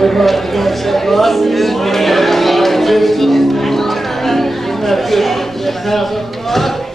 Good God?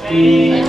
Amen.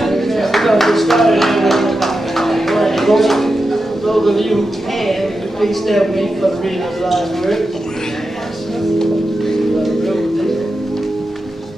We're going to you for the the last word. This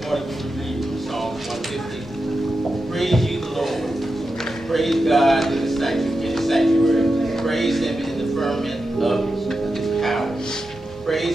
morning we read from Psalm 150. Praise you, the Lord. Praise God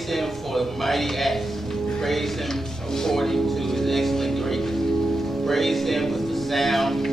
Praise Him for the mighty acts. Praise Him according to His excellent greatness. Praise Him with the sound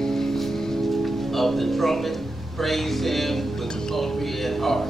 of the trumpet. Praise Him with the psaltery and harp.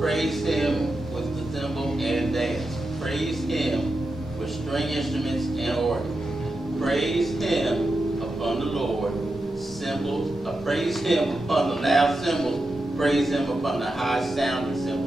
Praise Him with the cymbal and dance. Praise Him with string instruments and organ. Praise him upon the Lord, cymbals, uh, praise him upon the loud cymbals, praise him upon the high sounding cymbals.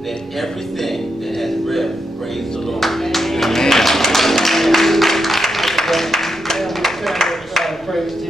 Let everything that has breath praise the Lord. Amen. to you.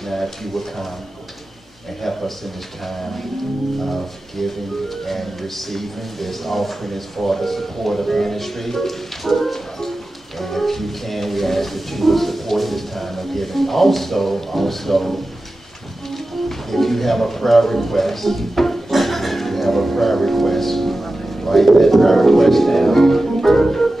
Wipe that driver's waist down.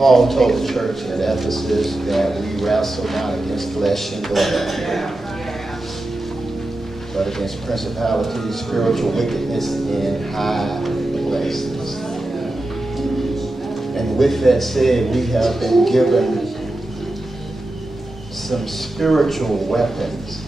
Paul told the church at Ephesus that we wrestle not against flesh and blood, but against principalities, spiritual wickedness in high places. And with that said, we have been given some spiritual weapons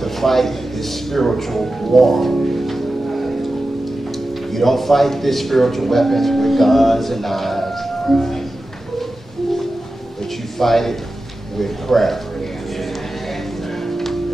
to fight this spiritual war. You don't fight this spiritual weapons with guns and knives, fight it with prayer. As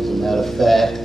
a matter of fact,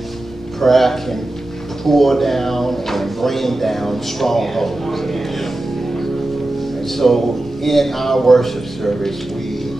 prayer can pour down and bring down strongholds. And so in our worship service, we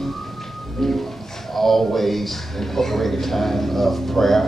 always incorporate a time of prayer,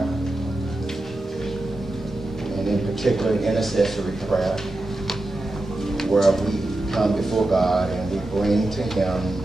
and in particular intercessory prayer, where we come before God and we bring to Him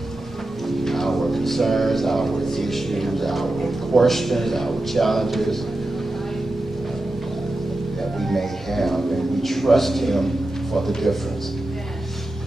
concerns, our issues, our questions, our challenges uh, that we may have, and we trust Him for the difference.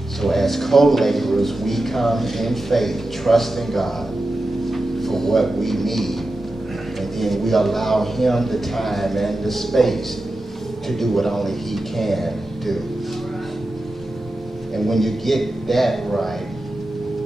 So as co-laborers, we come in faith, trusting God for what we need. And then we allow him the time and the space to do what only he can do. And when you get that right,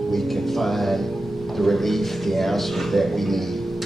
we can find the relief, the answer that we need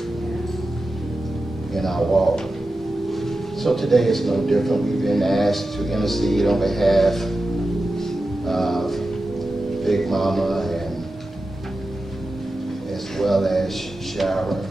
in our walk. So today is no different. We've been asked to intercede on behalf of Big Mama and as well as Sharon,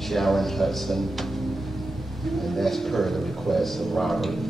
Sharon Hudson, and that's per the request of Robert. And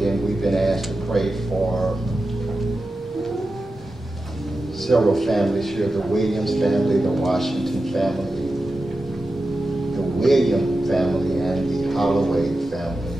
then we've been asked to pray for several families here, the Williams family, the Washington family, the William family, and the Holloway family.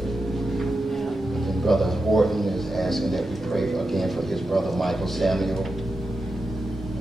And Brother Horton is asking that we pray again for his brother Michael Samuel,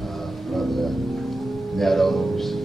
uh, Brother Meadows,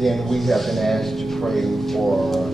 then we have been asked to pray for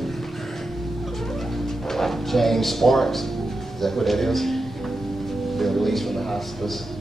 uh, James Sparks. Is that what that is? Been released from the hospice.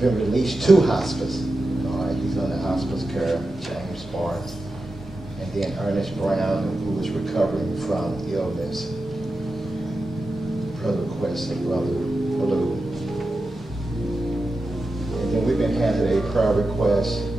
Been released to hospice. All right, he's under hospice care, James Sparks. And then Ernest Brown, who is recovering from illness. Brother request of Brother Blue. And then we've been handed a prayer request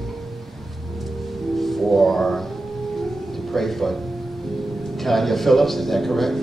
Phillips, is that correct?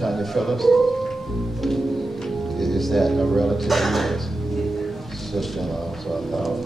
Tanya Phillips? Is that a relative of yours? Sister-in-law, so I thought.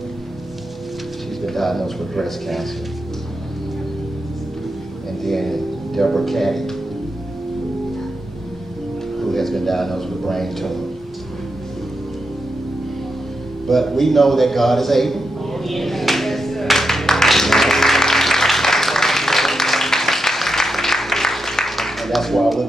She's been diagnosed with breast cancer. And then Deborah Caddy, who has been diagnosed with brain tumor. But we know that God is able.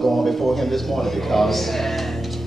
Going before him this morning, because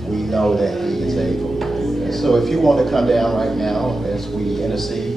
we know that he is able. So if you want to come down right now as we intercede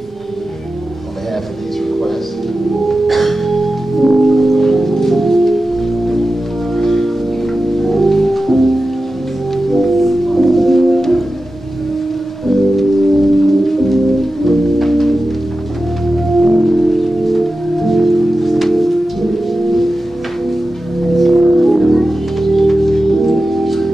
on behalf of these requests.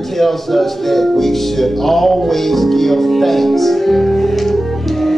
Tells us that we should always give thanks,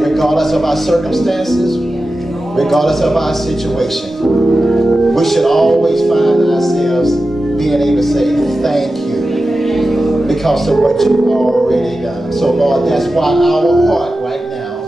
regardless of our circumstances, regardless of our situation. We should always find ourselves being able to say thank you because of what you've already done. So Lord, that's why our heart right now,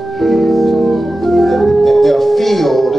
they're filled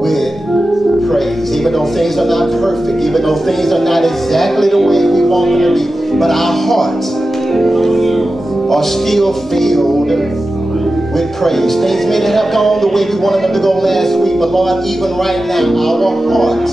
with praise. Even though things are not perfect, even though things are not exactly the way we want them to be, but our hearts are still filled with praise. Things may not have gone the way we wanted them to go last week, but Lord, even right now, our hearts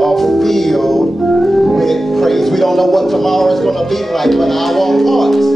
are filled with praise. We don't know what tomorrow is going to be like, but our hearts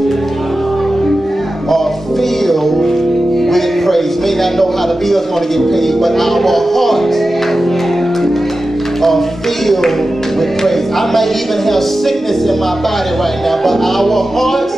are filled with praise. May not know how the bill's going to get paid, but our hearts are filled with praise. I may even have sickness in my body right now, but our hearts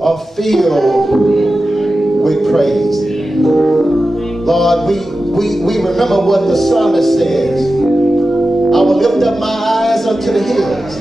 are filled with praise. Lord, we, we, we remember what the psalmist says. I will lift up my eyes unto the hills,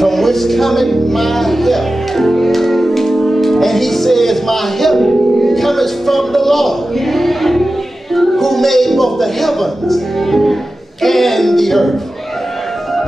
from which cometh my help. And he says, My help cometh from the Lord, who made both the heavens and the earth.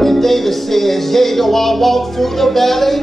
And David says, Yea, though I walk through the valley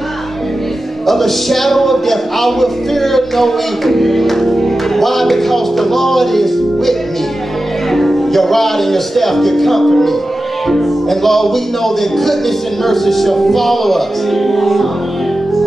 of the shadow of death, I will fear no evil. Why? Because the Lord is with me. Your rod and your staff, you comfort me. And Lord, we know that goodness and mercy shall follow us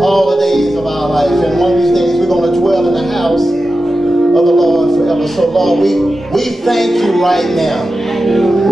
all the days of our life. And one of these days we're going to dwell in the house of the Lord forever. So Lord, we, we thank you right now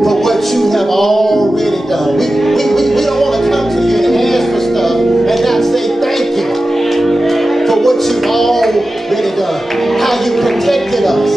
for what you have already done. We, we, we, we don't want to come to you and ask for stuff and not say thank you for what you've already done. How you protected us.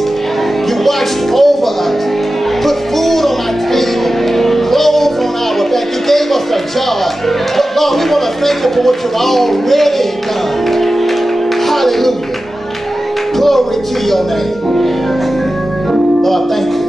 You watched over us. Put food on our table. Clothes on our back. You gave us a job. But Lord, we want to thank you for what you've already done. Hallelujah. Glory to your name. Lord, thank you.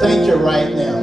Thank you right now.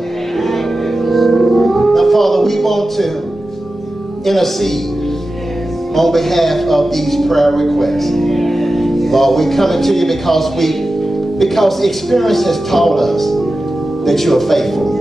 Now, Father, we want to intercede on behalf of these prayer requests. Lord, we're coming to you because we because experience has taught us that you are faithful.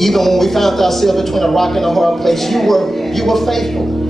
Even when we found ourselves between a rock and a hard place, you were you were faithful.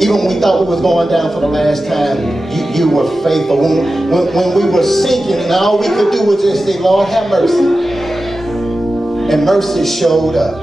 Even when we thought we was going down for the last time, you, you were faithful. When, when, when we were sinking and all we could do was just say, Lord, have mercy. And mercy showed up.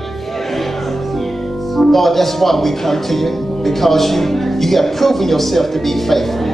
Lord, that's why we come to you, because you, you have proven yourself to be faithful.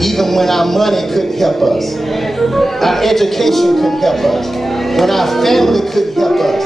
Even when our money couldn't help us, our education couldn't help us, when our family couldn't help us.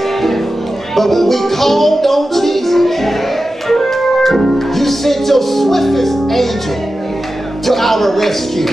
But when we called on you sent your swiftest angel to our rescue.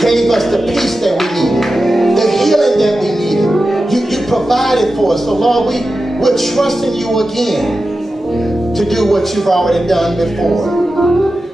Gave us the peace that we needed, the healing that we needed. You, you provided for us. So Lord, we, we're trusting you again to do what you've already done before.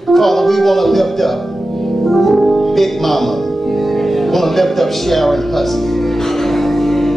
Father, we want to lift up Big Mama. We want to lift up Sharon Husky.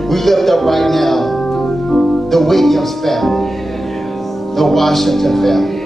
We lift up right now the Williams family, the Washington family,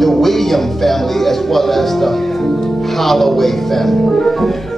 the William family, as well as the Holloway family.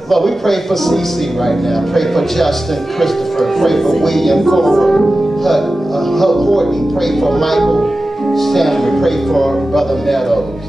Lord, we pray for Cece right now. Pray for Justin Christopher. Pray for William Cora Hut, uh, Horton. Pray for Michael Stanley. Pray for Brother Meadows.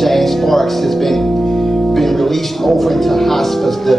James Sparks has been been released over into hospice. The,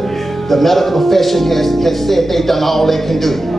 the medical profession has, has said they've done all they can do.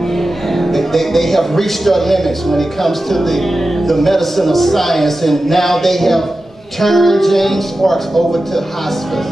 They, they, have reached their limits when it comes to the, the medicine of science, and now they have turned James Sparks over to hospice.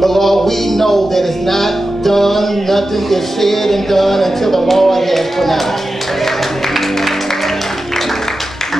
But Lord, we know that it's not done, nothing is said and done until the Lord has pronounced.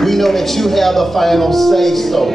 We know that you have the final say so.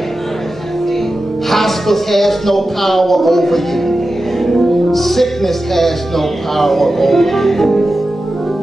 Hospice has no power over you. Sickness has no power over you.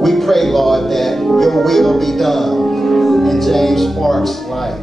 We pray, Lord, that your will be done in James Sparks' life.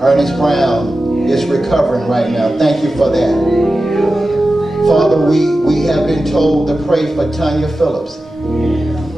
Ernest Brown is recovering right now. Thank you for that. Father, we, we have been told to pray for Tanya Phillips,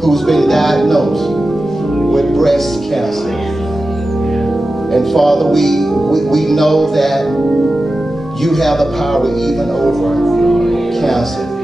who's been diagnosed with breast cancer. And Father, we, we, we know that you have the power even over cancer.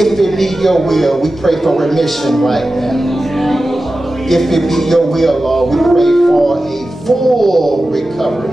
If it be your will, we pray for remission right now. If it be your will, Lord, we pray for a full recovery.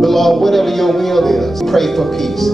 But Lord, whatever your will is, pray for peace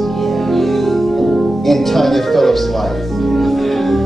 in Tanya Phillips' life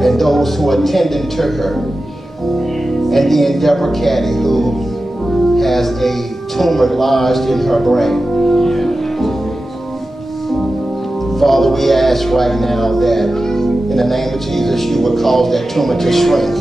and those who are attending to her. And then Deborah Caddy, who has a tumor lodged in her brain. Father, we ask right now that in the name of Jesus, you would cause that tumor to shrink.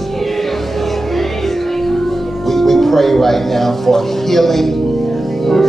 We, we pray right now for healing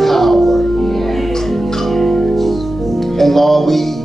power. And Lord, we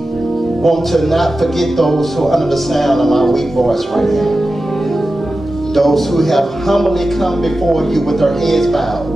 want to not forget those who are under the sound of my weak voice right now. Those who have humbly come before you with their heads bowed,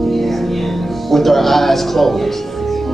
with their eyes closed,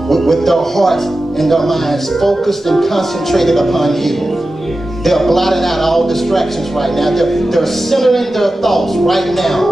with, with their hearts and their minds focused and concentrated upon you. They're blotting out all distractions right now. They're, they're centering their thoughts right now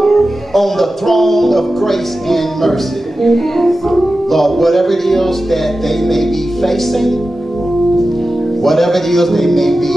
on the throne of grace and mercy. Lord, whatever it is that they may be facing, whatever it is they may be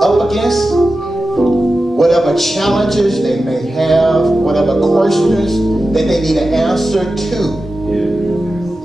up against, whatever challenges they may have, whatever questions that they need an answer to,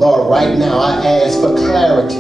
Lord, right now I ask for clarity.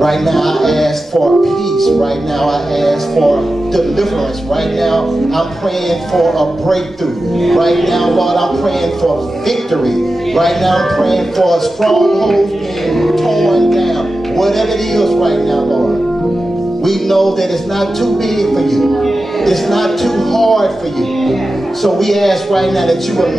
Right now I ask for peace. Right now I ask for deliverance. Right now I'm praying for a breakthrough. Right now, Lord, I'm praying for victory. Right now I'm praying for a stronghold being torn down. Whatever it is right now, Lord, we know that it's not too big for you. It's not too hard for you. So we ask right now that you will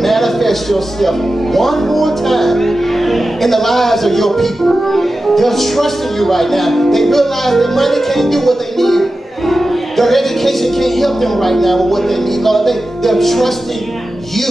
manifest yourself one more time in the lives of your people. They're trusting you right now. They realize that money can't do what they need. Their education can't help them right now with what they need. Lord, they, they're trusting you.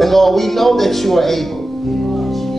And Lord, we know that you are able.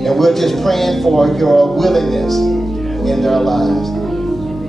And we're just praying for your willingness in their lives.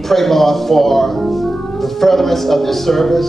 Pray, Lord, for the furtherance of this service.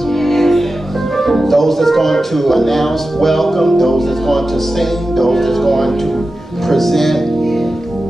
Those that's going to announce welcome, those that's going to sing, those that's going to present,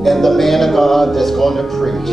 and the man of God that's going to preach.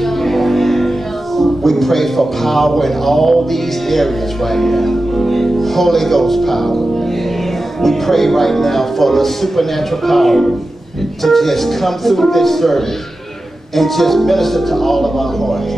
We pray for power in all these areas right now. Holy Ghost power. We pray right now for the supernatural power to just come through this service and just minister to all of our hearts.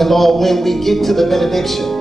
And Lord, when we get to the benediction,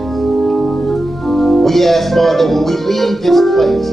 we ask, that when we leave this place,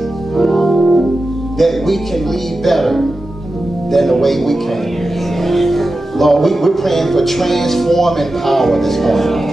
that we can leave better than the way we came. Lord, we, we're praying for transforming power this morning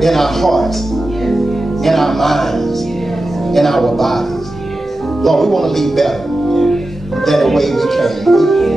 in our hearts, in our minds, in our bodies. Lord, we want to leave better than the way we came.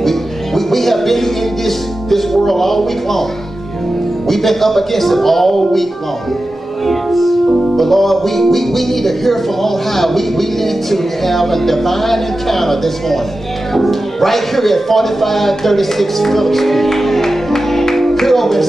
We, we, we, we have been in this, this world all week long. We've been up against it all week long. But Lord, we, we, we need to hear from on high. We, we need to have a divine encounter this morning. Right here at 4536 Phillips Street. Here over in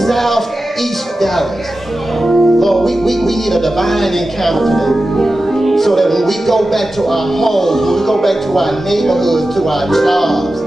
Dallas. Lord, we, we, we need a divine encounter today. So that when we go back to our homes, when we go back to our neighborhoods, to our jobs,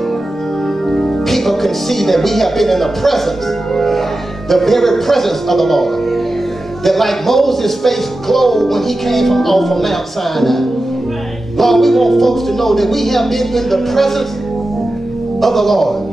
people can see that we have been in the presence, the very presence of the Lord that like Moses' face glowed when he came from off of Mount Sinai. Lord, we want folks to know that we have been in the presence of the Lord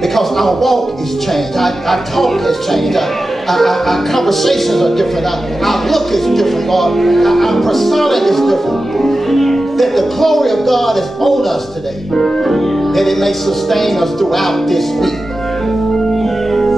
because our walk is changed, our, our talk has changed, our, our, our, conversations are different, our, our look is different, Lord, our, our persona is different. That the glory of God is on us today, that it may sustain us throughout this week.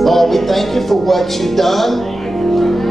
Lord, we thank you for what you've done.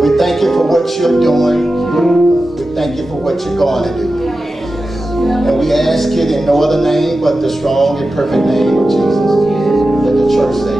We thank you for what you're doing. We thank you for what you're going to do. And we ask it in no other name but the strong and perfect name of Jesus. Let the church say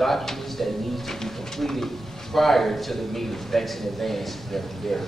documents that need to be completed prior to the meeting. Thanks in advance, Reverend Gary.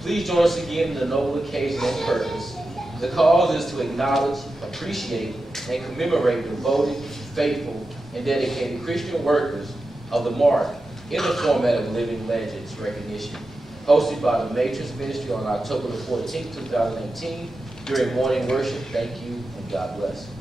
Please join us again in the noble occasion and purpose. The cause is to acknowledge, appreciate, and commemorate devoted, faithful, and dedicated Christian workers of the mark in the format of Living Legends recognition. Hosted by the Matrix Ministry on October the 14th, 2018, during morning worship. Thank you and God bless.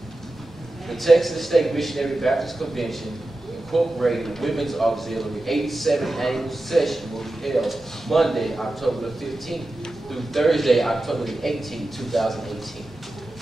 The Texas State Missionary Baptist Convention Incorporated Women's Auxiliary 87th Annual Session will be held Monday, October the 15th through Thursday, October the 18th, 2018.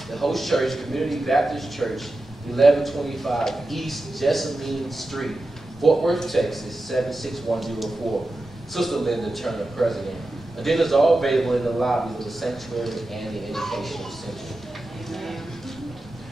The host church, Community Baptist Church, 1125 East Jessamine Street, Fort Worth, Texas, 76104. Sister Linda Turner, President. Agendas are all available in the lobby of the sanctuary and the educational center.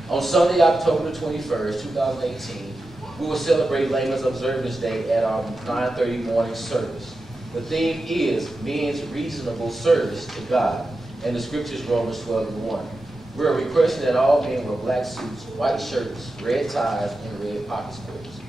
On Sunday, October the 21st, 2018, we will celebrate Layman's Observance Day at our 9:30 morning service. The theme is men's reasonable service to God, and the scriptures Romans 12 and 1. We are requesting that all men wear black suits, white shirts, red ties, and red pocket squares.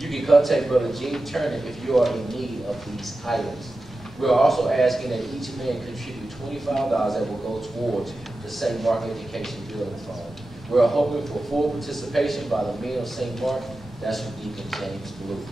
You can contact Brother Gene Turner if you are in need of these items. We are also asking that each man contribute twenty-five dollars that will go towards the St. Mark Education Building Fund. We are hoping for full participation by the men of St. Mark, that's from Deacon James Blue.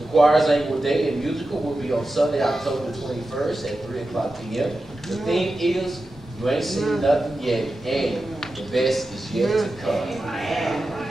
The choir's annual day and musical will be on Sunday, October twenty-first at three o'clock P.M. The theme is, you ain't seen nothing yet, and the best is yet to come.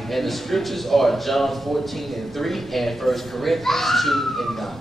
And the scriptures are John fourteen and three and 1 Corinthians two and nine.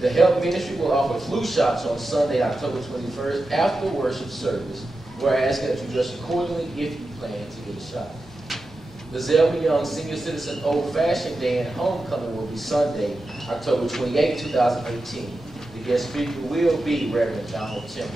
The Help Ministry will offer flu shots on Sunday, October 21st, after worship service. We're asking that you dress accordingly if you plan to get a shot. The Zelma Young Senior Citizen Old Fashioned Day and Homecoming will be Sunday, October 28, 2018. The guest speaker will be Reverend Donald Timmer.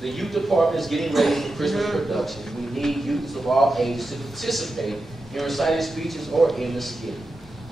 The youth department is getting ready for Christmas production. We need youths of all ages to participate in reciting speeches or in the skit.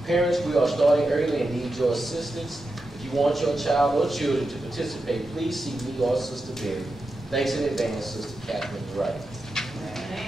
Parents, we are starting early and need your assistance. If you want your child or children to participate, please see me or Sister Berry. Thanks in advance, Sister Catherine Wright.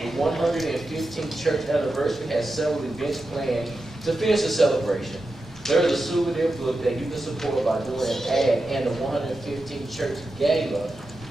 The 115th church anniversary has several events planned to finish the celebration. There is a souvenir book that you can support by doing an ad and the 115th church gala,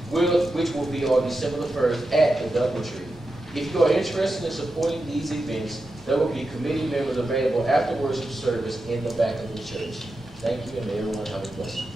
which will be on December the 1st at the Doubletree. If you are interested in supporting these events, there will be committee members available after worship service in the back of the church. Thank you, and may everyone have a blessing.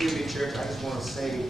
Forgive me, church, I just want to say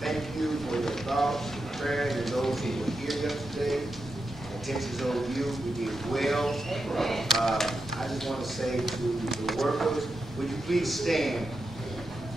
thank you for your thoughts, your prayers, and those who were here yesterday. Attention of you, we did well. Uh, I just want to say to the workers, would you please stand?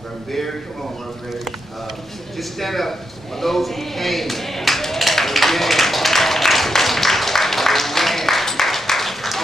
Reverend Barry, come on, Reverend Barry. Uh, Just stand up for those who came. Amen.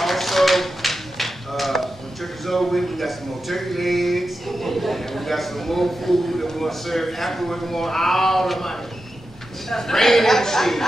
Also, uh, when church is over, with, we got some more turkey legs, and we got some more food that we're gonna serve afterward. We want all the money. Rain and. So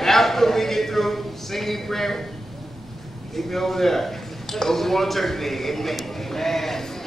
after we get through singing prayer, meet me over there. Those who want a turkey leg, amen. Amen.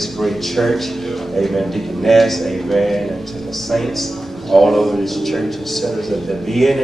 This great church, amen, Deacon Ness, amen, and to the saints all over this church and sinners that there be in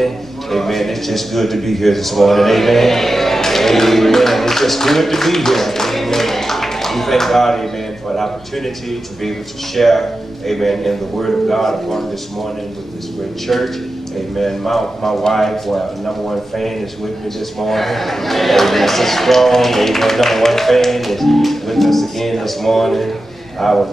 amen. It's just good to be here this morning, amen. Amen. It's just good to be here, amen. We thank God, amen, for an opportunity to be able to share, amen, in the word of God upon this morning with this great church. Amen. My, my wife, well, number one fan, is with me this morning. Amen. So strong. Amen. Number one fan is with us again this morning. Our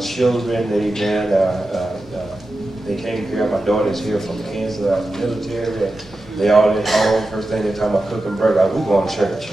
children, amen, uh, uh, uh, they came here. My daughter's here from Kansas, military. They all at home. First thing they're talking about cooking burger. We going to church.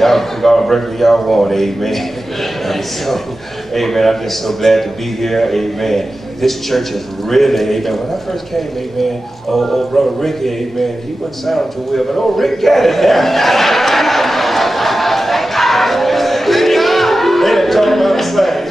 y'all cook all burger y'all want. Amen. So, amen. I'm just so glad to be here. Amen this church is really, amen. When I first came, amen, oh, oh brother Ricky, amen, he wasn't sound too well, but oh, Rick got it now. they didn't talk about the same.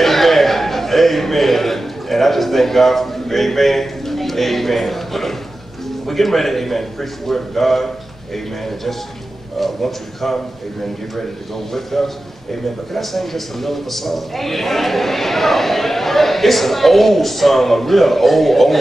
amen, amen. And I just thank God for you, amen, amen. We're getting ready, amen, to preach the word of God, amen, and just uh, want you come, amen, get ready to go with us. Amen. But can I sing just a little of a song? Amen. It's an old song, a real old, old.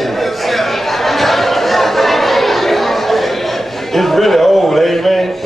It's really old, amen.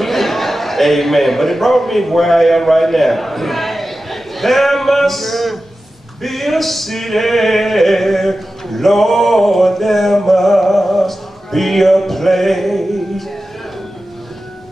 Amen. But it brought me where I am right now. There must be a city, Lord, there must be a place.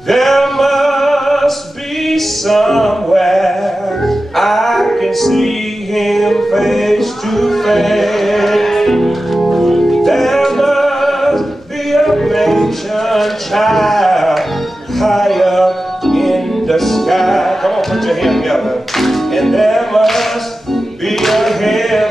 There must be somewhere I can see him face to face. There must be a mansion child high up in the sky. Come on, put your hand together. And there must be a heaven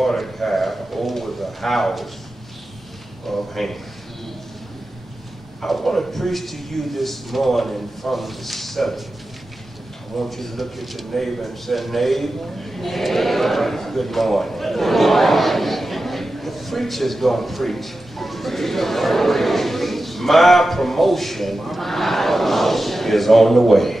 on the way.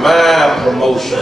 My promotion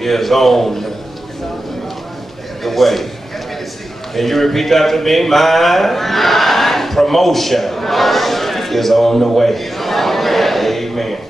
is on the way. Can you repeat that to me? My promotion is on the way. Amen.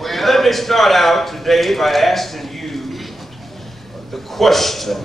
Let me start out today by asking you the question.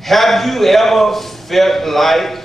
Have you ever felt like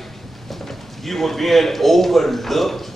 you were being overlooked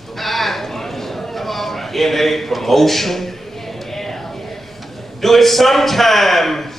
in a promotion? Do it sometimes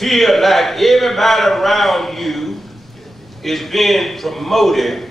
feel like everybody around you is being promoted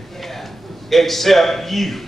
except you?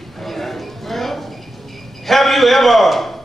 Have you ever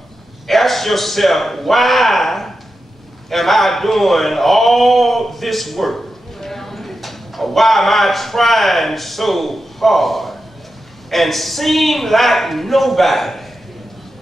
asked yourself, why am I doing all this work? Why am I trying so hard and seem like nobody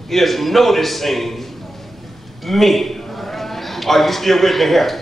is noticing me? Are you still with me here?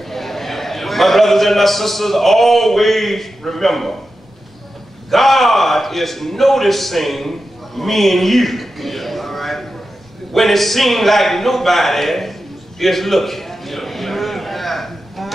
My brothers and my sisters, always remember, God is noticing me and you. When it seems like nobody is looking.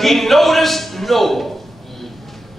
He noticed Noah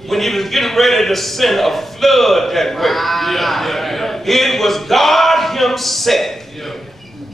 when he was getting ready to send a flood that way. Ah. It was God himself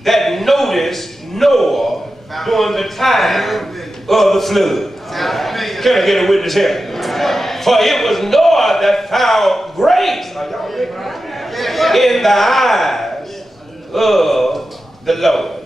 that noticed Noah during the time of the flood. Can I get a witness here? For it was Noah that found grace in the eyes of the Lord.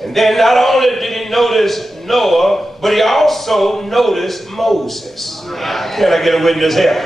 And then not only did he notice Noah, but he also noticed Moses. Can I get a witness here?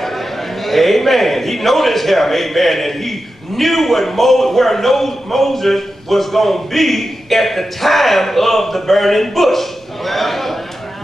Amen. He noticed him, amen, and he knew what Mo where no Moses was going to be at the time of the burning bush.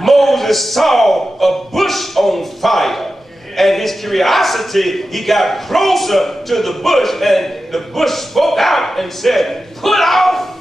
Moses saw a bush on fire. And his curiosity, he got closer to the bush, and the bush spoke out and said, Put off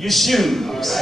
your shoes.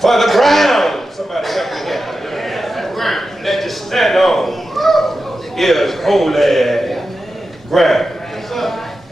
For the ground, somebody help me here. That you stand on is holy ground.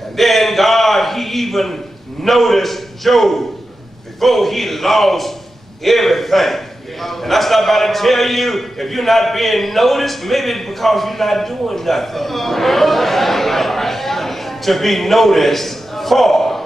And then God, he even noticed Job before he lost everything. And I stop by to tell you, if you're not being noticed, maybe it's because you're not doing nothing to be noticed for.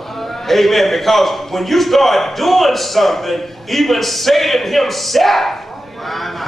Amen. Because when you start doing something, even Satan himself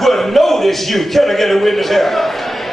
will notice you. Can I get a witness here?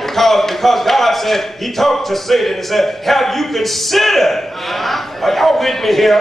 Because, because God said, he talked to Satan and said, have you considered, are y'all with me here?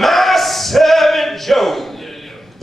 My servant Job,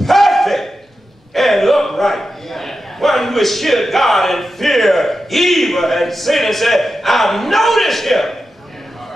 perfect and upright. One who eschewed God and fear evil. And Satan said, I've noticed him.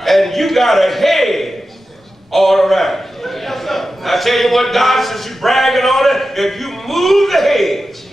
And you got a head all around. I tell you what, God, since you bragging on it, if you move the hedge,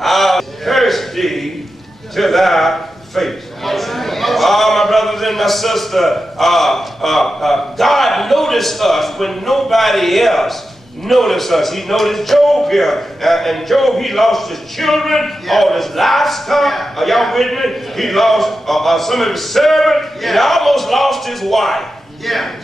I'll curse thee to thy face. Oh, my brothers and my sister, uh, uh, uh, God noticed us when nobody else notice us. He noticed Job here. Uh, and Job, he lost his children, Yeah. all his livestock. Yeah. Are y'all with me? He lost uh, uh, some of his servants. He almost lost his wife. Yeah.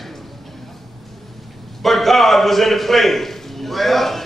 But God was in the play. Well,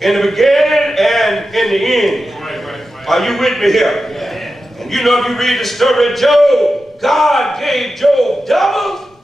In the beginning and in the end. Are you with me here? And you know if you read the story of Job, God gave Job double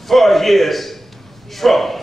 for his trouble.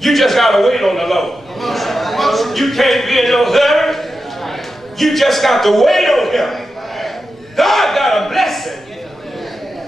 You just got to wait on the Lord. You can't be in no hurry. You just got to wait on him. God got a blessing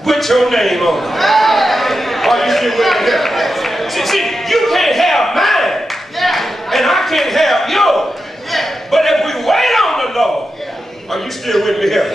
with your name on it. Are you still with me here? See, see, you can't have mine, and I can't have yours. But if we wait on the Lord, are you still with me here?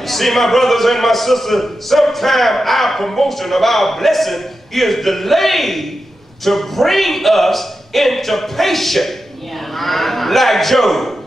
You see, my brothers and my sisters, sometimes our promotion of our blessing is delayed to bring us into patience, like Job.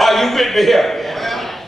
Are you with me here?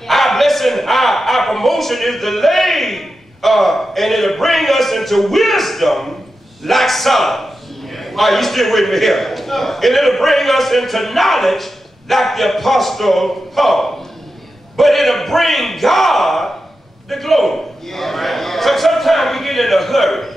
Our blessing, our, our promotion is delayed, uh, and it'll bring us into wisdom like Solomon. Are you still with me here? And it'll bring us into knowledge like the Apostle Paul. But it'll bring God the glory. So sometimes we get in a hurry.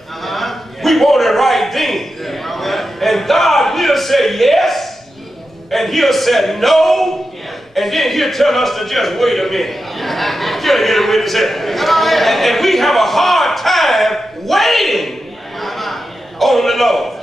We want it right then. And God will say yes, and he'll say no, and then he'll tell us to just wait a minute. Can I get a witness here? And, and we have a hard time waiting on the Lord.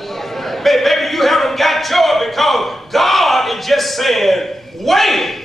Maybe you haven't got yours because God is just saying, wait.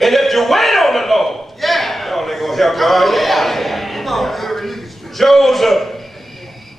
And if you wait on the Lord, Yeah. y'all ain't gonna help God. Come on. Good. Joseph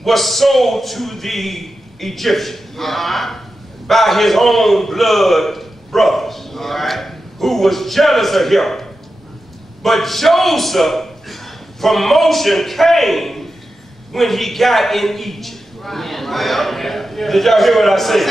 was sold to the Egyptians Uh-huh. By his own blood brothers All right. who was jealous of him. But Joseph, promotion came when he got in Egypt. Did y'all hear what I said?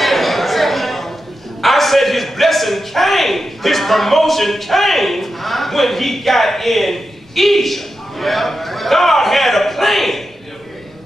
I said his blessing came, his promotion came when he got in Egypt. God had a plan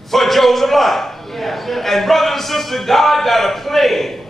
for Joseph's life. And brothers and sisters, God got a plan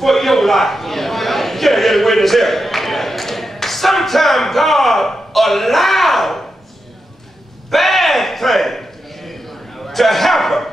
for your life. Can I get a witness here? Sometimes God allows bad things to happen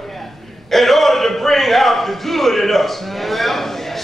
in order to bring out the good in us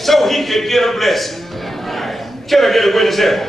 so he can get a blessing. Can I get a witness here?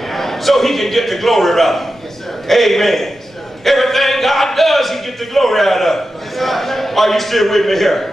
So he can get the glory out of it. Amen. Everything God does, he gets the glory out of it. Are you still with me here?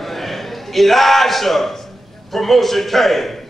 Elisha, promotion came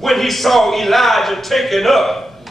when he saw Elijah taken up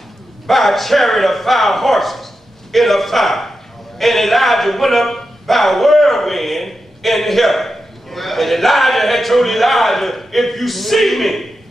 by a chariot of five horses in a fire. And Elijah went up by a whirlwind in heaven. And Elisha had told Elijah, if you see me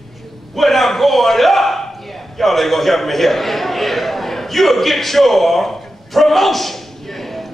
when I'm going up, y'all ain't gonna help me here. You'll get your promotion.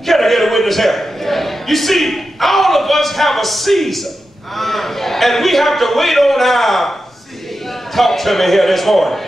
Can I get a witness here? You see, all of us have a season. And we have to wait on our talk to me here this morning.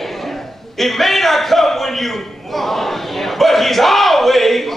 It may not come when you want, but he's always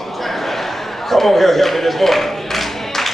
come on here help me this morning.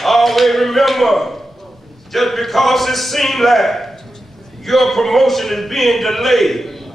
Always remember just because it seems like your promotion is being delayed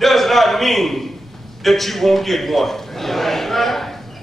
does not mean that you won't get one.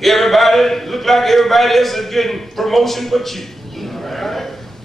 Everybody, look like everybody else is getting promotion but you.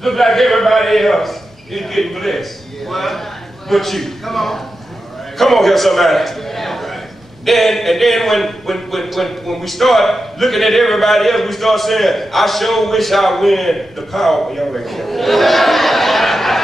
Look like everybody else is getting blessed but you. Come on. Come on here, somebody. Then and then when when when when when we start looking at everybody else, we start saying, "I sure wish I win the power." Y'all ain't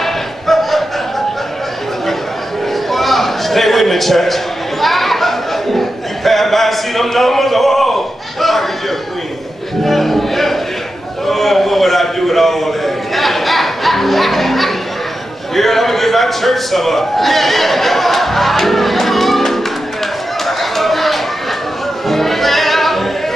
Stay with me, church. You pass by and see them numbers, oh, I could just win. Oh, what would I do with all that? Girl, I'm gonna give my church some up.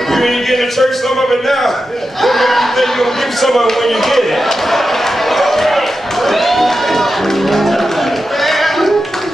You ain't getting the church some of it now. What make you think you're gonna give some of it when you get it?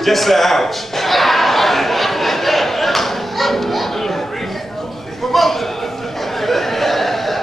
Just say ouch.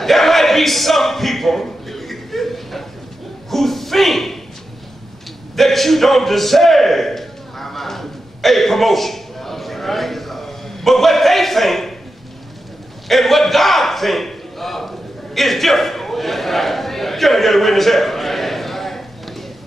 There might be some people who think don't deserve My, my. a promotion. But what they think and what God thinks is different. Can I get a witness here?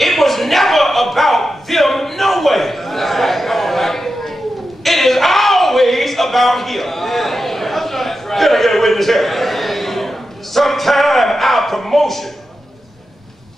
It was never about them, no way. It is always about Him. Can I get a witness here? Sometimes our promotion,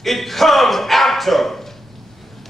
it comes after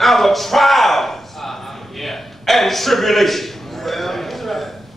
our trials uh-huh. and tribulation.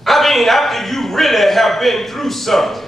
I mean, after you really have been through something,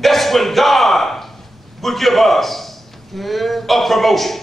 that's when God would give us a promotion.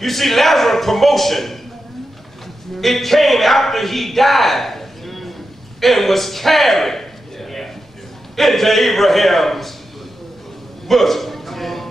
You see, Lazarus' promotion, it came after he died and was carried into Abraham's bosom.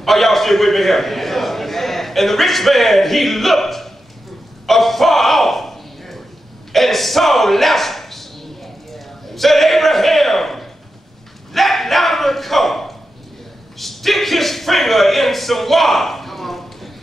Are y'all still with me here? And the rich man, he looked afar off and saw Lazarus. Said, Abraham, let Lazarus come. Stick his finger in some water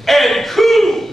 and cool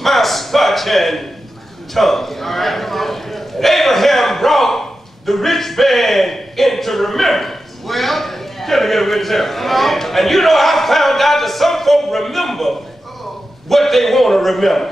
my scorching tongue. And Abraham brought the rich man into remembrance. Well, Can I get a witness here? And you know, I found out that some folk remember what they want to remember.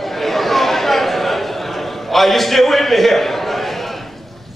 Are you still with me here?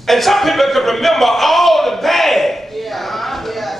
And some people can remember all the bad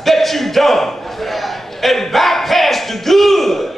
that you've done and bypass the good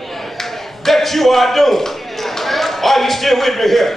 that you are doing. Are you still with me here?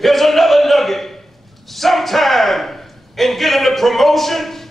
Here's another nugget. Sometime in getting a promotion,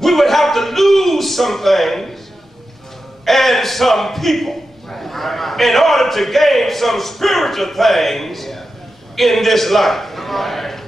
we would have to lose some things and some people in order to gain some spiritual things in this life.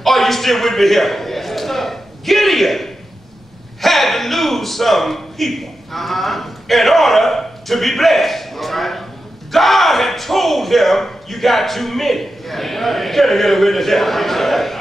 Are you still with me here? Gideon had to lose some people uh-huh. in order to be blessed. God had told him, you got too many. Can I get a witness here?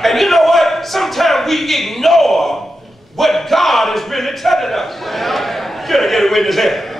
And you know what? Sometimes we ignore what God is really telling us. Can I get a witness here?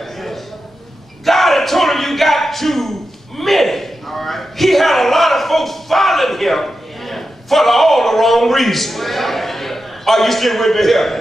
God had told him you got too many. Right. He had a lot of folks following him for all the wrong reasons. Are you still with me here?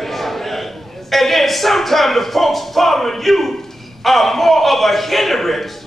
And then sometimes the folks following you are more of a hindrance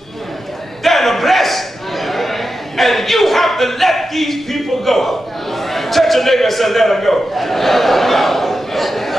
than a blessing. And you have to let these people go. Touch your neighbor and say, let them go.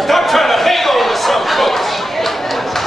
Stop trying to hang on to some folks.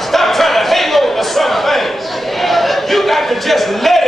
Stop trying to hang on to some things. You got to just let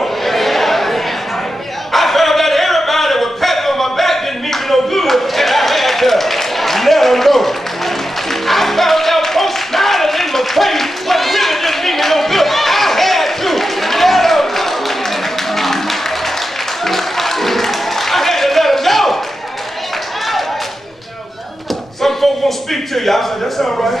you. I said, that's all right.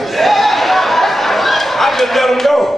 I just let them go.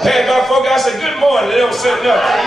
Had my folk, I said, good morning. They don't say nothing.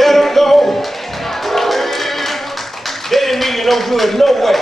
Let them go. They didn't mean you no good, no way.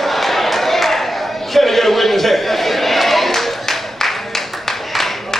Can I get a witness here?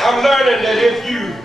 I'm learning that if you,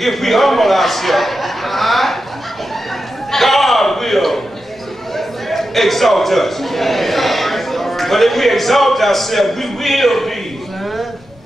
if we humble ourselves, uh-huh. God will exalt us. But if we exalt ourselves, we will be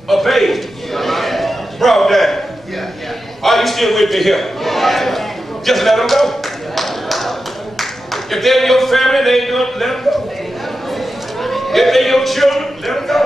obeyed, brought down. Are you still with me here? Just let them go. If they're your family, they ain't doing, let them go. If they're your children, let them go.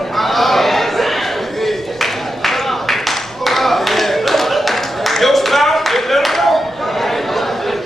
Your spouse, just let them go.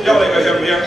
Y'all ain't gonna help me here.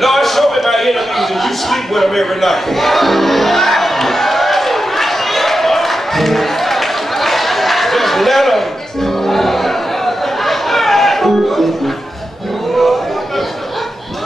Lord, show me my enemies sleep with them every night. Just let them.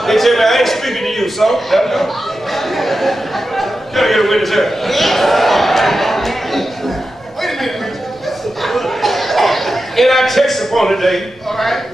They tell me I ain't speaking to you, so let them go. Can I get a witness here? Wait a minute. In our text upon today, All right.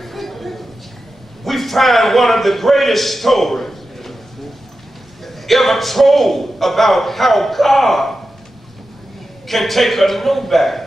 we find one of the greatest stories ever told about how God can take a nobody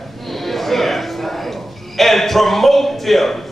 and promote them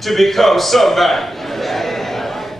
to become somebody.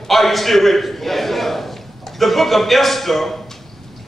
Are you still with me? The book of Esther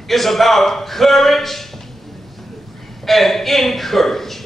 is about courage and encourage.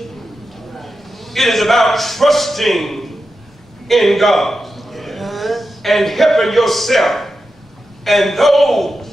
It is about trusting in God and helping yourself and those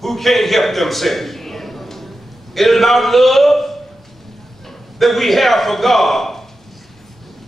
who can't help themselves. It is about love that we have for God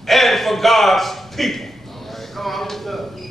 and for God's people.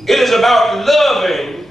It is about loving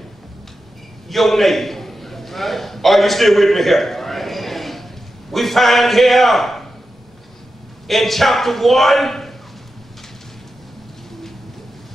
your neighbor. Are you still with me here? We find here in chapter 1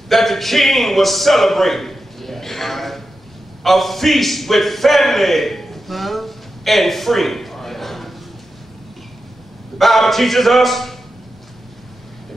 that the king was celebrating a feast with family and friends. The Bible teaches us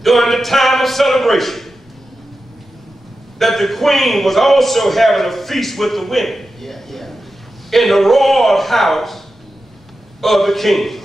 during the time of celebration that the queen was also having a feast with the women in the royal house of the king.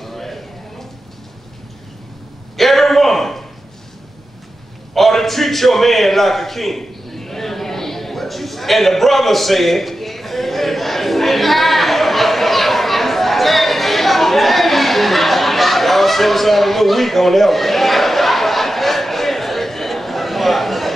Every woman ought to treat your man like a king. And the brother said,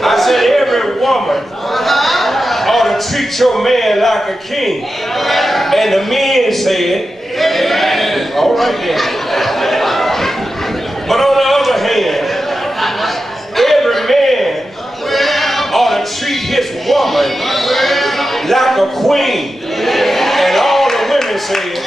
I said every woman ought to treat your man like a king. And the men said, all right then. But on the other hand, every man ought to treat his woman like a queen. Women said,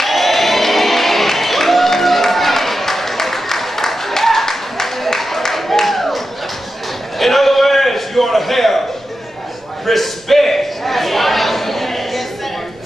In other words, you ought to have respect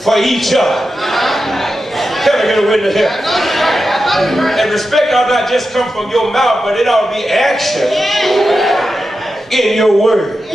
for each other. Can I get a witness here? And respect ought not just come from your mouth, but it ought to be action in your word.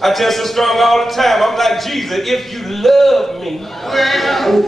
I tell Sister Strong all the time, I'm like Jesus, if you love me,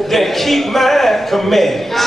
then keep my commandments.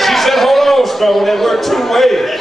She said, hold on, Strong, that work two ways.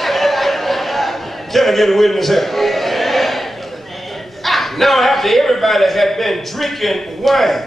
Can I get a witness here? Now after everybody had been drinking wine,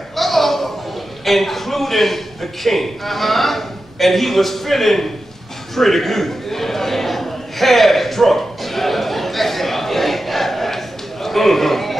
including the king, uh-huh. and he was feeling pretty good, half drunk. Mhm.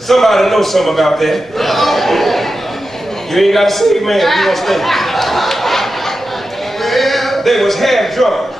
Somebody knows something about that. You ain't got to say man, you gonna stay. They was half drunk.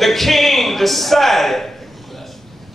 The king decided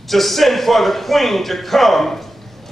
to send for the queen to come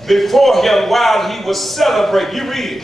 before him while he was celebrating. You read it.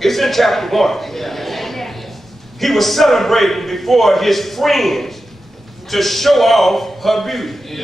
It's in chapter 1. He was celebrating before his friends to show off her beauty.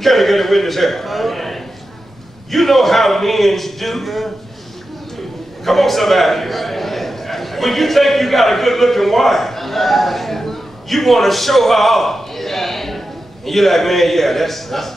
Can I get a witness here? You know how men do. Come on, somebody. When you think you got a good looking wife, you want to show her off. And you're like, man, yeah, that's that's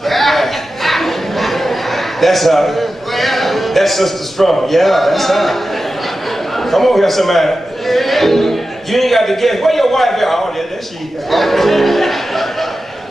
that's her. That's Sister Strong. Yeah, that's her. Come on here, somebody. You ain't got to guess. Where your wife at? Oh, there, there she.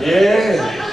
Yeah.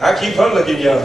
I keep her looking young.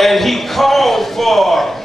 And he called for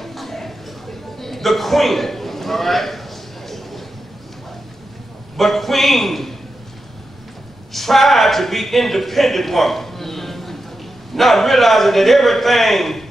the queen. All right. But queen tried to be independent woman. Not realizing that everything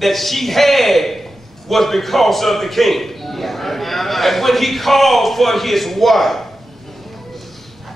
that she had was because of the king. And when he called for his wife,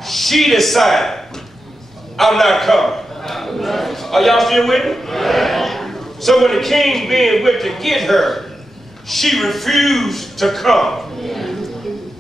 she decided, I'm not coming. Are y'all still with me? So when the king being went to get her, she refused to come.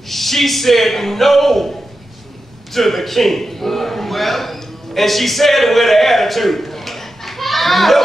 She said no to the king. Well, And she said it with an attitude. No.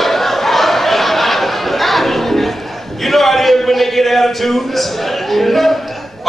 You know how it is when they get attitudes?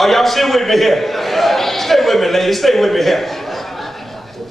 Are y'all still with me here? Stay with me, ladies. Stay with me here.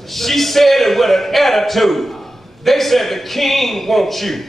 She said it with an attitude. They said, the king wants you.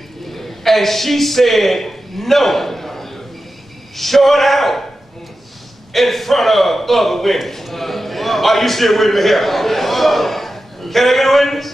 And she said, no. Show it out in front of other women. Are you still with me here? Can I get a witness?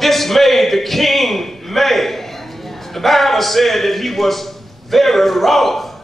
This made the king mad. The Bible said that he was very wroth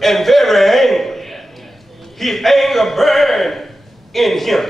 and very angry. His anger burned in him.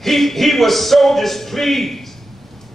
He, he was so displeased.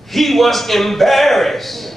He was embarrassed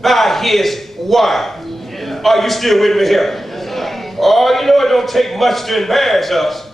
by his wife. Are you still with me here? Oh, you know it don't take much to embarrass us.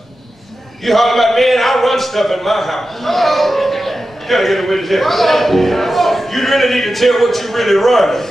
You holler about, man, I run stuff in my house. Gotta get a witness here? You really need to tell what you really run.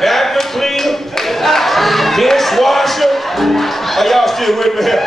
Vacuum cleaner, dishwasher. Still with me here?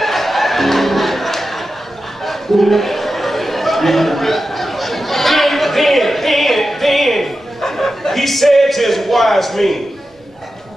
Then, then, then, then, he said to his wise men,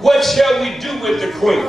what shall we do with the queen?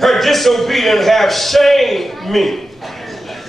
Her disobedience have shamed me.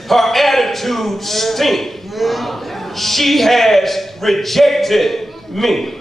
Her attitude stink. She has rejected me.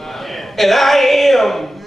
And I am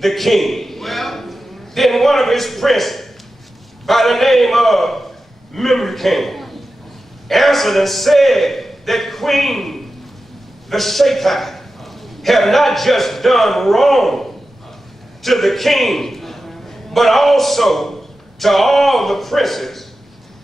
the king. Then one of his princes, by the name of Memucan, answered and said that Queen the Vashti have not just done wrong to the king, but also to all the princes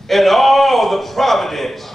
and all the providence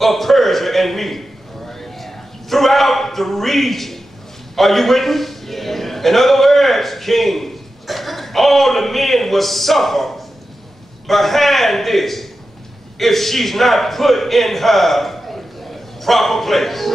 of Persia and me Throughout the region. Are you with me? In other words, king, all the men will suffer behind this if she's not put in her proper place.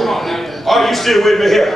Are you still with me here?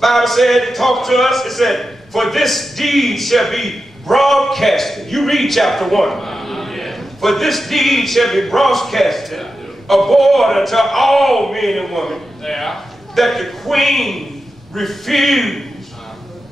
Bible said, talk to us, it said, for this deed shall be broadcasted. You read chapter 1. For this deed shall be broadcasted abroad unto all men and women that the queen refused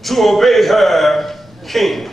to obey her king.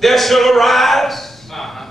There shall arise uh-huh.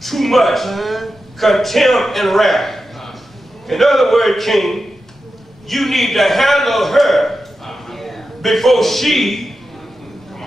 too much uh-huh. contempt and wrath. Uh-huh. In other words, king, you need to handle her before she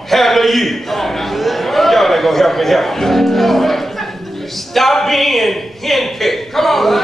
handle you. Y'all ain't gonna help me help. Stop being henpecked. Come on.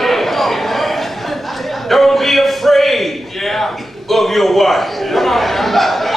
Don't be afraid of your wife.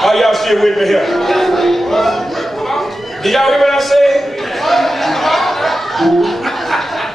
Are y'all still with me here? Did y'all hear what I said?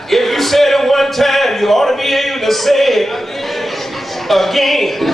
If you said it one time, you ought to be able to say it again.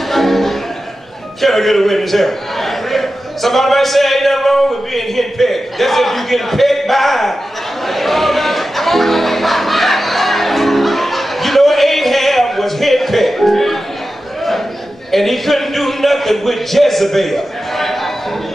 Can I get a witness here? Somebody might say, ain't nothing wrong with being henpecked. That's if you getting pecked by. You know, Ahab was henpecked. And he couldn't do nothing with Jezebel.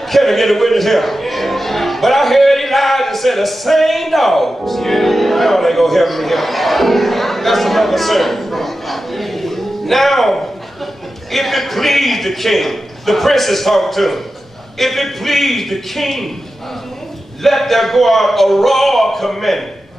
Can I get a witness here? But I heard Elijah say the same dogs. Y'all ain't gonna help me here. That's another sermon. Now, if it please the king, the princess talked to him. If it please the king, let there go out a raw commandment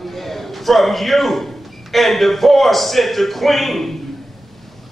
from you and divorce sent the queen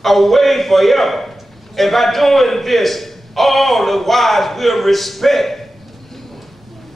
away forever. And by doing this, all the wives will respect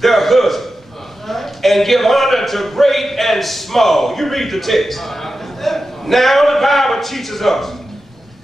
their husband and give honor to great and small. You read the text. Now the Bible teaches us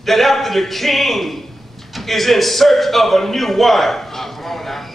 that after the king is in search of a new wife,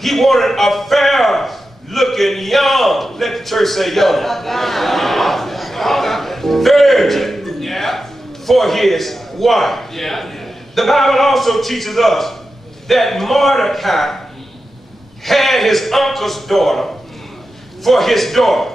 he wanted a fair looking young, let the church say young, virgin for his wife. The Bible also teaches us that Mordecai had his uncle's daughter for his daughter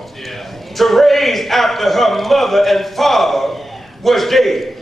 to raise after her mother and father was dead.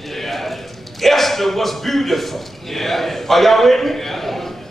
Esther was beautiful. Are y'all with me?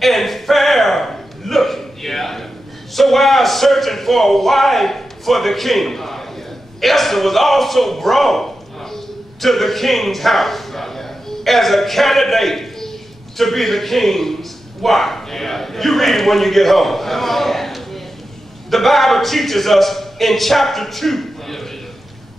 And fair looking. So while searching for a wife for the king, Esther was also brought to the king's house as a candidate to be the king's wife. You read it when you get home. The Bible teaches us in chapter 2,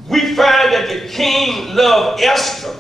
we find that the king loved Esther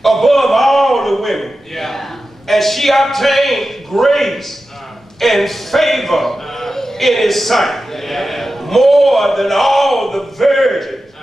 above all the women. Yeah. And she obtained grace and favor in his sight more than all the virgins.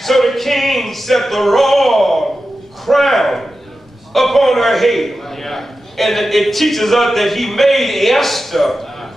So the king set the royal crown upon her head. And it, it teaches us that he made Esther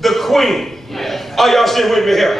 the queen. Are y'all still with me here?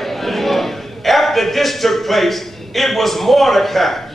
After this took place, it was Mordecai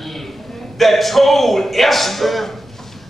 that told Esther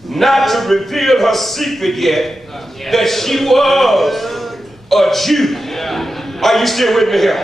not to reveal her secret yet, that she was a Jew. Are you still with me here?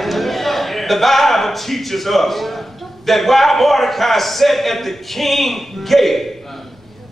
The Bible teaches us that while Mordecai sat at the king gate,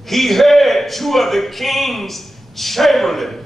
he heard two of the king's chamberlain,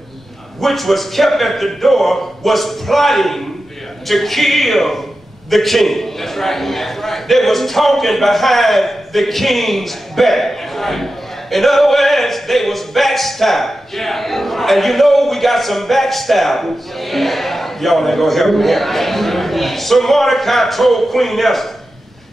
which was kept at the door, was plotting to kill the king. That's right. That's right. They was talking behind the king's back. That's right. In other words, they was backstabbing. Yeah. And you know we got some backstabbers. Yeah. Y'all ain't gonna help me here. So Mordecai told Queen Esther,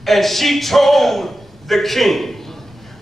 and she told the king,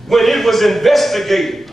when it was investigated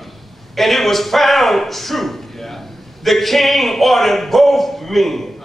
and it was found true, Yeah. the king ordered both men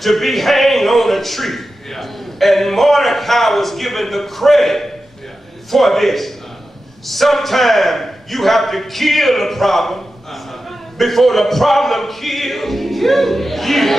to be hanged on a tree. Yeah. And Mordecai was given the credit Yeah. for this. Uh-huh. Sometimes you have to kill the problem uh-huh. before the problem kills you.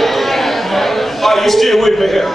Are you still with me here?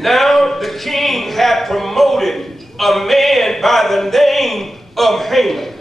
Now the king had promoted a man by the name of Haman.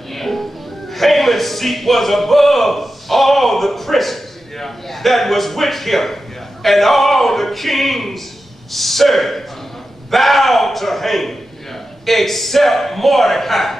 Haman's seat was above all the princes Yeah. that was with him, and all the king's servants bowed to Haman Yeah. except Mordecai.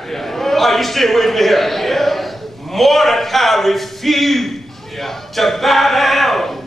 Are you still with me here? Mordecai refused Yeah. to bow down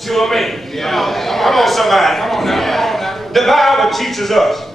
to a man. Come on, somebody. Come on now. Come on now. The Bible teaches us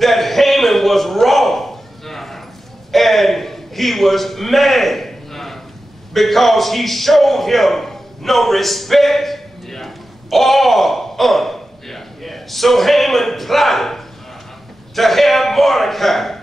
that Haman was wrong and he was mad because he showed him no respect or honor. So Haman plotted to have Mordecai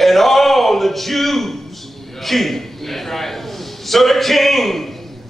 and all the Jews killed. So the king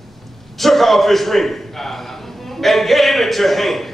took off his ring Uh-huh. and gave it to Haman,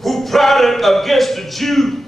who plotted against the Jews. Uh-huh.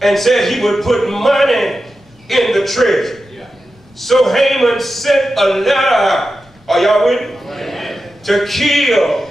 And said he would put money in the treasury. Yeah. So Haman sent a letter out, are y'all with me? To kill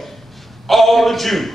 all the Jews.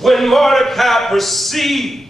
When Mordecai perceived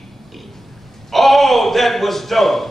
all that was done,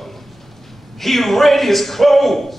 he rent his clothes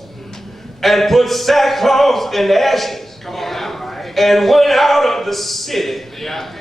and put sackcloth and ashes Come on now. and went out of the city Yeah.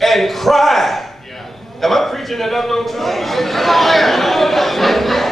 and cried. Am I preaching an unknown tongue?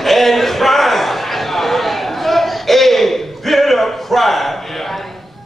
And cried a bitter cry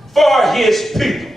for his people.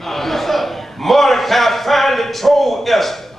Mordecai finally told Esther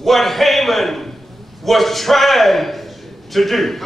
what Haman was trying to do.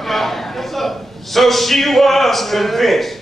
So she was convinced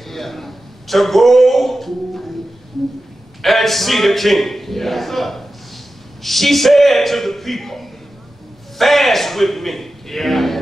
to go and see the king. She said to the people, fast with me Yeah.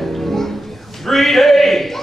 three days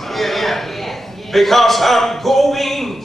because I'm going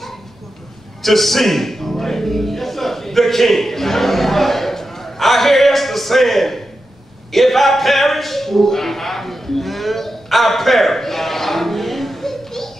to see the king. I hear Esther saying, if I perish, I perish.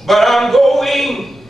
But I'm going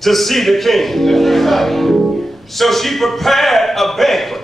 to see the king. So she prepared a banquet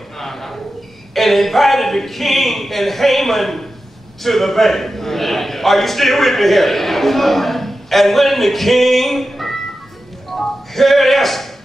and invited the king and Haman to the banquet. Are you still with me here? And when the king heard Esther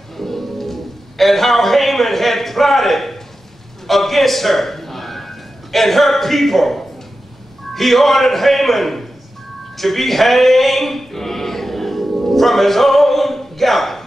and how Haman had plotted against her and her people, he ordered Haman to be hanged from his own gallows,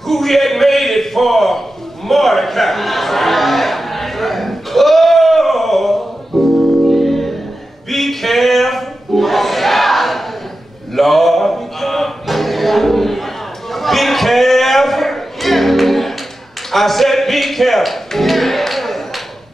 who he had made it for Mordecai. Oh, be careful. Lord, be careful. I said, be careful.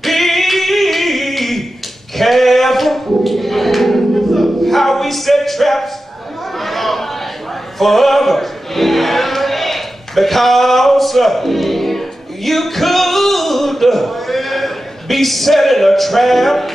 Be careful how we set traps for others. Because uh, you could be setting a trap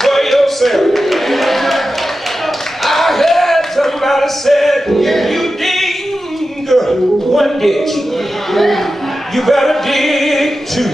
for yourself. I heard somebody said, you dig one ditch, you better dig two.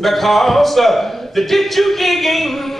Because uh, the ditch you digging,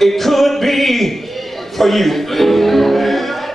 it could be for you.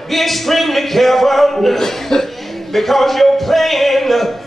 Be extremely careful because your plan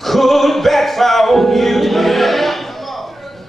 could backfire on you.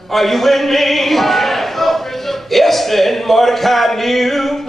Are you with me? Esther and Mordecai knew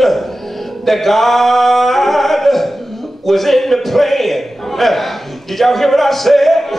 that God was in the plan. Did y'all hear what I said?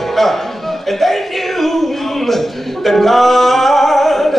And they knew that God,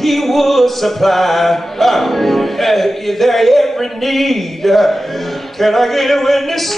He would supply uh, uh, their every need. Can I get a witness?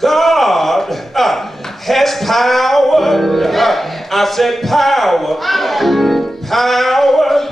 God uh, has power. Uh, I said power. Power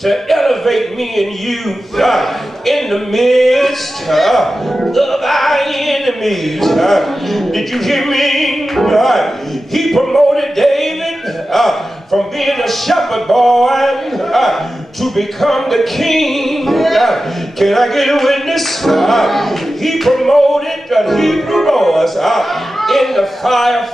to elevate me and you uh, in the midst of our enemies. Uh, did you hear me? Uh, he promoted David uh, from being a shepherd boy uh, to become the king. Uh, can I get a witness? Uh, he promoted the Hebrew boys uh, in the fire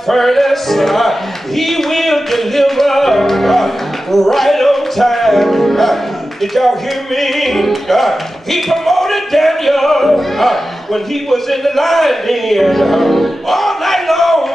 furnace. Uh, he will deliver uh, right on time. Did y'all hear me? Uh, he promoted Daniel uh, when he was in the lion den. Uh, all night long,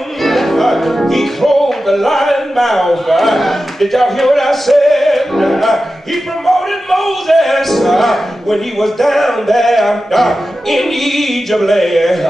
uh, he closed the lion mouth. Did y'all hear what I said? Uh, he promoted Moses uh, when he was down there in Egypt land.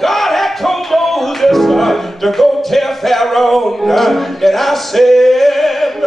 God had told Moses to go tell Pharaoh uh, that I said,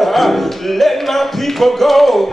let my people go.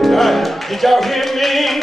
Did y'all hear me?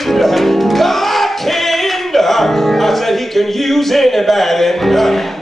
God can. I said he can use anybody.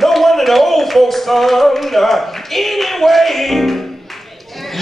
No wonder the old folks. Uh, anyway,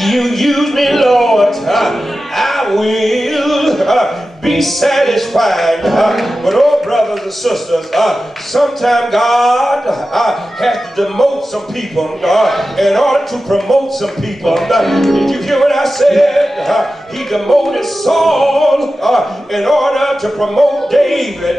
you use me, Lord. I will be satisfied. Uh, but oh, brothers and sisters, uh, sometimes God uh, has to demote some people uh, in order to promote some people. Uh, did you hear what I said? Uh, he demoted Saul uh, in order to promote David.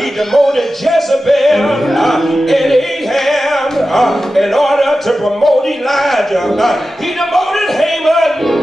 He demoted Jezebel and Ahab in order to promote Elijah. He demoted Haman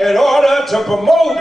in order to promote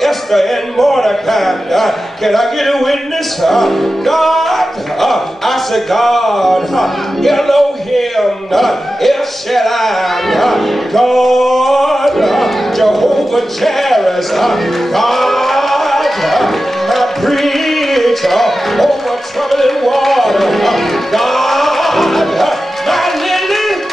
Esther and Mordecai. Uh, can I get a witness? Uh, God, uh, I said God, uh, Elohim, uh, El Shaddai, uh, God, uh, Jehovah Jireh, uh, God, uh, my bridge uh, over troubling water, uh, God, uh, my lily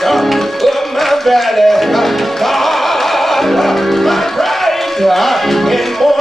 uh, of my valley, uh, God, uh, my bright uh, and morning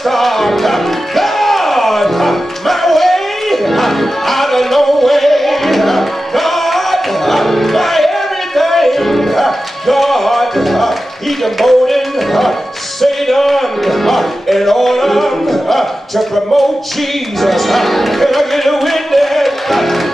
star, uh, God, my way out of no way, God, my everything, God, uh, He uh, Satan in order to promote Jesus. Can I get a witness?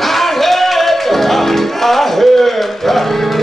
I heard, I heard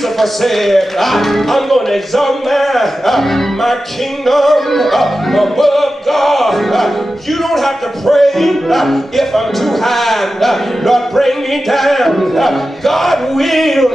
Lucifer said, uh, I'm going to exalt my, uh, my kingdom uh, above God. Uh, you don't have to pray uh, if I'm too high. Uh, Lord, bring me down. God will.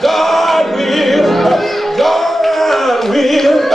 God will. God will.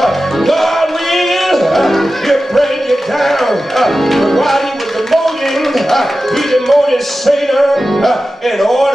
God will. He'll bring you down. But while he was demoting, he demoted Satan in order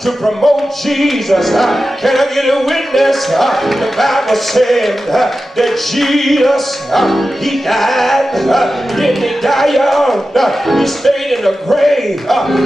to promote Jesus. Uh, can I get a witness? Uh, the Bible said uh, that Jesus, uh, he died. Uh, didn't he die young? Uh, he stayed in the grave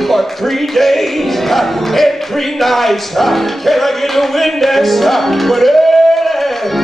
for three days and three nights. Can I get a witness? But early,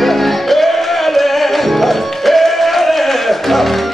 early, early,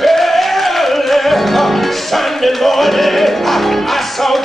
early, Sunday morning,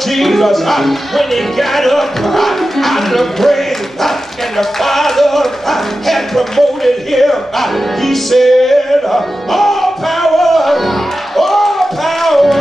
Jesus when he got up out of the grave, and the Father had promoted him he said, all power, all power,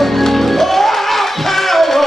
all power,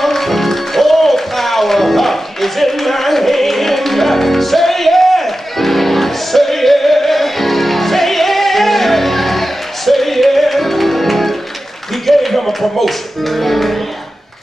all power is in my hand. Say yeah, say yeah, say yeah, say yeah. He gave him a promotion.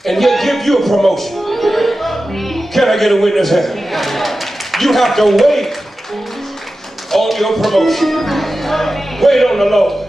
And he'll give you a promotion. Can I get a witness here? You have to wait on your promotion. Wait on the Lord.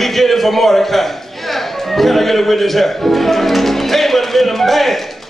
He did it for Mordecai. Can I get a witness here? Haman meant him bad,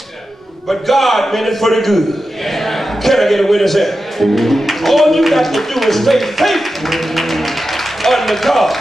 but God meant it for the good. Can I get a witness here? All you got to do is stay faithful unto God.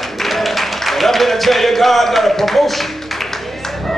And I'm going to tell you, God got a promotion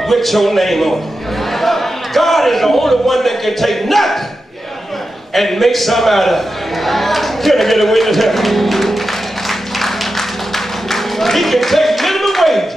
with your name on it. God is the only one that can take nothing and make some out of it. Can I get a witness here? He can take minimum wages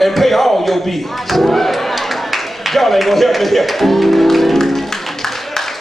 and pay all your bills. Y'all ain't gonna help me here.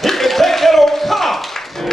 He can take that old car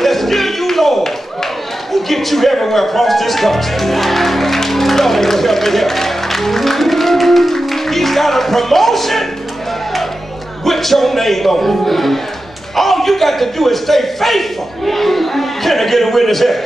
that's still you, Lord, will get you everywhere across this country. Y'all ain't gonna help me here. He's got a promotion with your name on it. All you got to do is stay faithful. Can I get a witness here?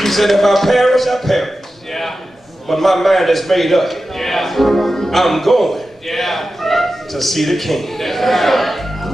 She said, if I perish, I perish. Yeah. But my mind is made up. Yeah. I'm going Yeah. to see the king.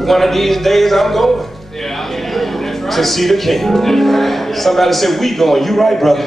One of these days I'm going Yeah. That's right. To see the king. Somebody said, we going. You right, brother.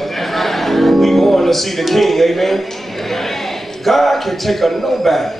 We going to see the king. Amen. God can take a nobody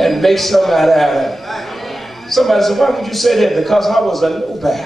and make somebody out of it. Somebody said, why would you say that? Because I was a nobody.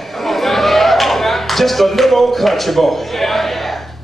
Just a little old country boy.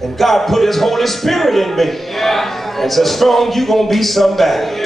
And God put his Holy Spirit in me. And said, strong, you going to be somebody.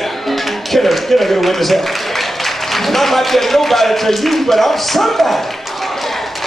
Can I get a witness here? And I might be a nobody to you, but I'm somebody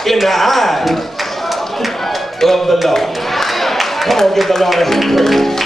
in the eyes of the Lord. Come on, give the Lord a hand praise.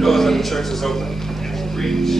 Doors of the church is open. Amen.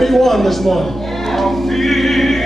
Be one this morning?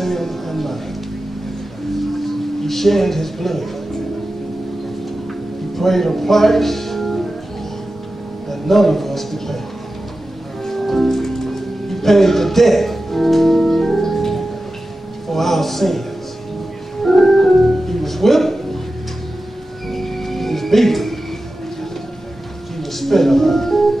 hospitable.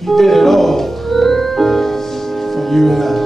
He did it all for you and I.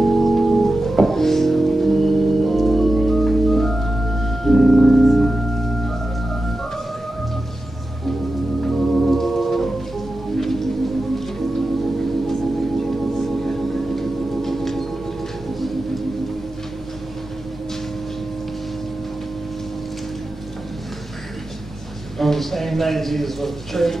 1990s, Jesus was betrayed,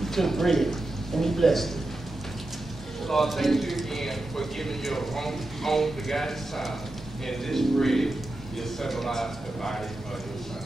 he took bread, and he blessed it. Lord, thank you again for giving your own, own begotten Son, and this bread is symbolized the body of your Son.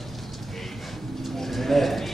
Amen. Amen.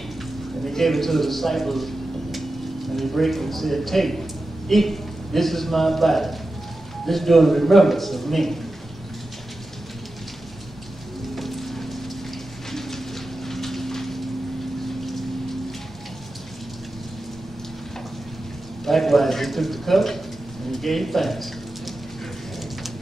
And they gave it to the disciples, and he broke it and said, Take, eat, this is my body. This doing remembrance of me. Likewise, he took the cup and he gave thanks.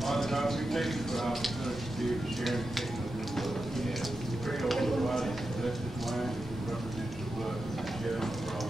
Father God, we thank you for opportunity to be share and take of your blood. And we pray over the body, bless this wine, your blood, on the cross.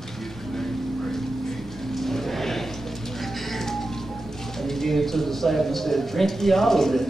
In Jesus' name we pray. Amen. And he gave it to the disciples and said, Drink ye all of it.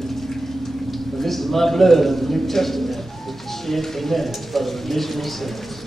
For this is my blood of the New Testament, which is shed for many for the remission of sins.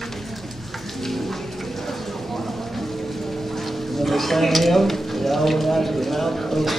When they sang hymn, they all went out to the mount of the.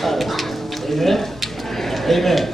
Amen? Amen.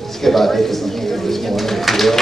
Let's give our deacons some hand this morning, if you will.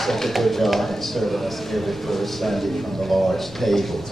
Such a good job in serving us every first Sunday from the Lord's table.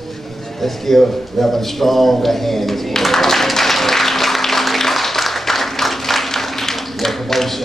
Let's give Reverend Strong a hand this morning.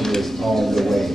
Your is on the way.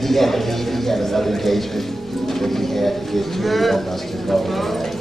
He had to leave, he had another engagement that he had to get to, he wanted us to know that.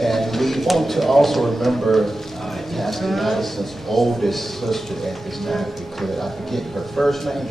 And we want to also remember uh, Pastor Madison's oldest sister at this time, if we could. I forget her first name?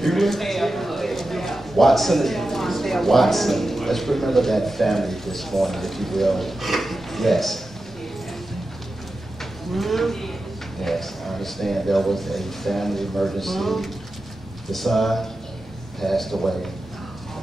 Watson? Watson. Let's remember that family this morning, if you will. Yes. Yes, I understand there was a family emergency. The passed away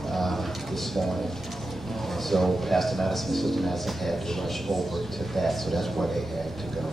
uh, this morning. And so Pastor Madison and Sister Madison had to rush over to that, so that's where they had to go.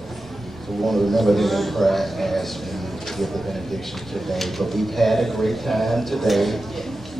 So we want to remember them in prayer as we give the benediction today. But we've had a great time today,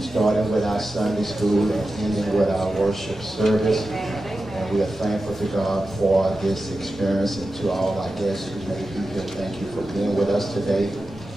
starting with our Sunday school and ending with our worship service. And we are thankful to God for this experience and to all our guests who may be here. Thank you for being with us today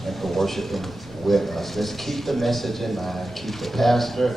and for worshiping with us. Let's keep the message in mind. Keep the pastor,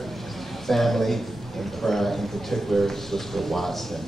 family in prayer, in particular Sister Watson,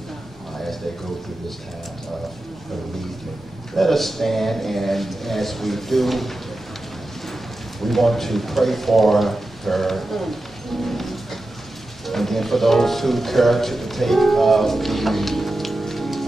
uh, as they go through this time of bereavement. Let us stand and as we do, we want to pray for her and then for those who care to partake of the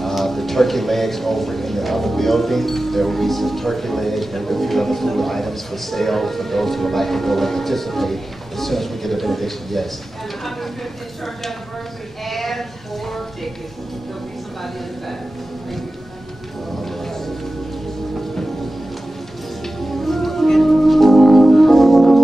Uh, the turkey legs over in the other building. There will be some turkey legs, and a few other food items for sale for those who would like to go and participate as soon as we get a benediction. Yes. And 150th church anniversary ads or tickets. There'll be somebody in the back. Thank you.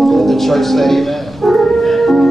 Let the church say amen.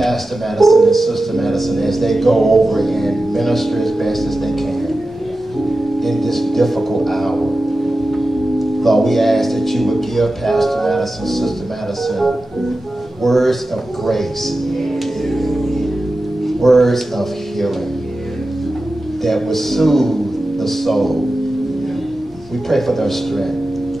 Pray for their strength.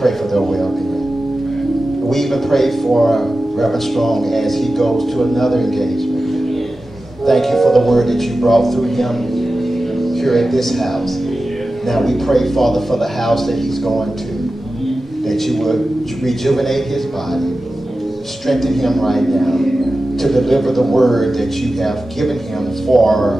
Pray for their well-being. We even pray for Reverend Strong as he goes to another engagement. Thank you for the word that you brought through him here at this house. Now we pray, Father, for the house that he's going to, that you would rejuvenate his body, strengthen him right now to deliver the word that you have given him for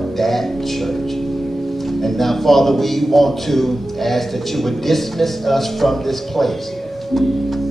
that church. And now, Father, we want to ask that you would dismiss us from this place,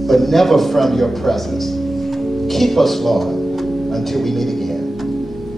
but never from your presence. Keep us, Lord, until we meet again.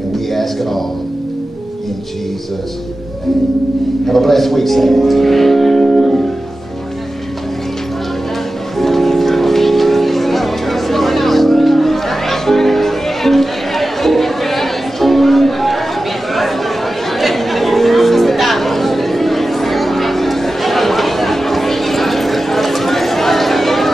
And we ask it all in Jesus' name. Have a blessed week, saints.